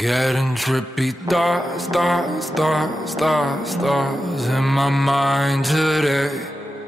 Getting trippy thoughts, thoughts, thoughts, thoughts, thoughts in my mind today.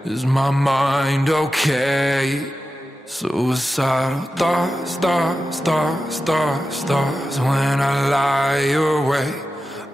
Is my mind okay? Suicidal thoughts, thoughts, thoughts, thoughts, thoughts when I lie awake.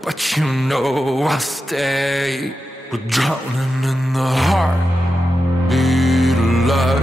But you know I'll stay. We're drowning in the heartbeat of love.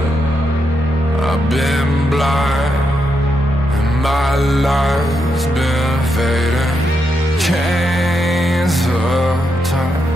I've been blind, and my life's been fading. Chains of time.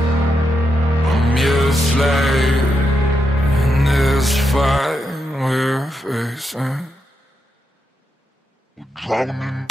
I'm your slave in this fight we're facing. We're drowning.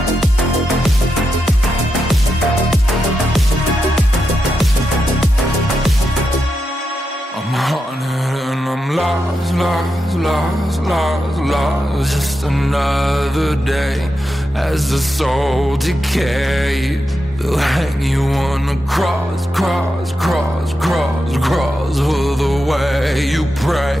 Lost, lost, lost, lost, lost. Just another day as the soul decays. They'll hang you on a cross, cross, cross, cross, cross. For the way you pray,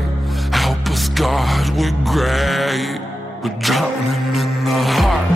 help us, God, we're great. We're drowning in the heart,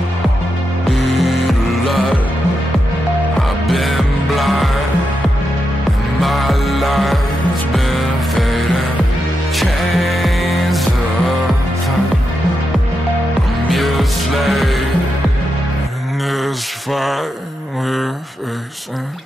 fight we're facing.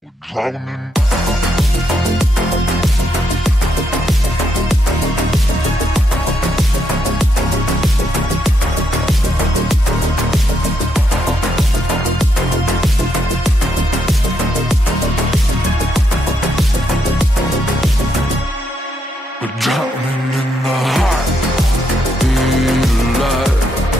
We're drowning.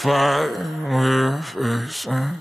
Fight we're facing.